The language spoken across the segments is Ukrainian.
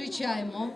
зустрічаємо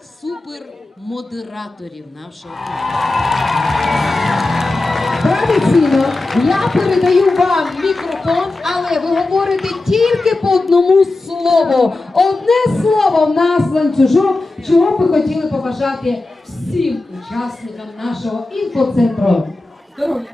супермодераторів нашого. Традиційно я передаю вам мікрофон, але ви говорите тільки по одному слову. Одне слово в нас ланцюжок, чого ви хотіли побажати всім учасникам нашого інфоцентру. Здоров'я,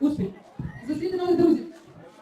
успіх, зустріти нових друзів,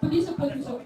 побільше посмішок,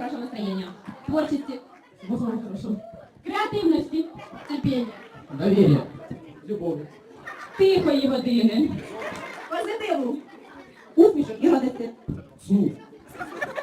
побольше хорошого настроєння, творчості, Боже, хорошо, креативності, терпіння, Доверие. Любовь. тихої години, позитиву, усмішок і радості. Слух.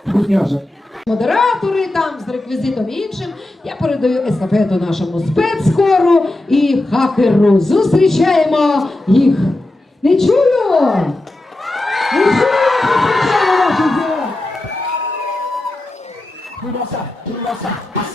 Вкусняшек. Модератори там з реквізитом іншим. Я передаю естафету нашому спецхору і хакеру. Зустрічаємо їх. Не чую!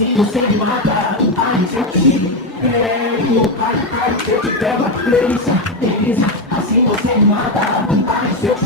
Assim você me mata. Ai, eu te pego, ai, ai, eu te pego, delícia, delícia, assim você me mata. Ai, eu te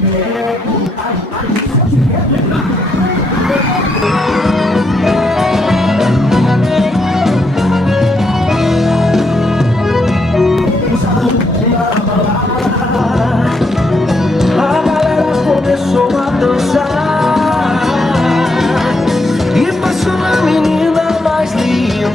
pego, ai, ai, eu te pego.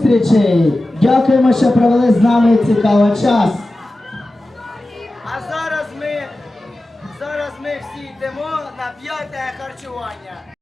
зустрічей! Дякуємо, що провели з нами цікавий час. А зараз ми, зараз ми всі йдемо на п'яте харчування.